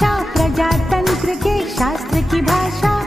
भाषा प्रजातंत्र के शास्त्र की भाषा।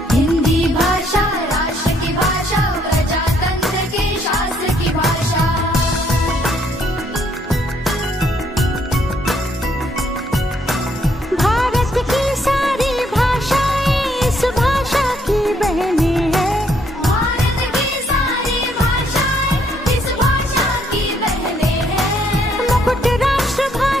राष्ट्र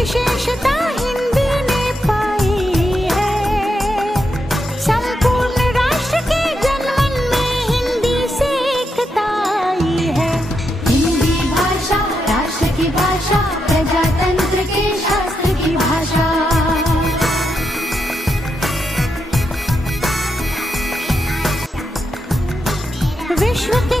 विश्व के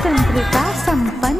स्वतंत्रता संपन्न।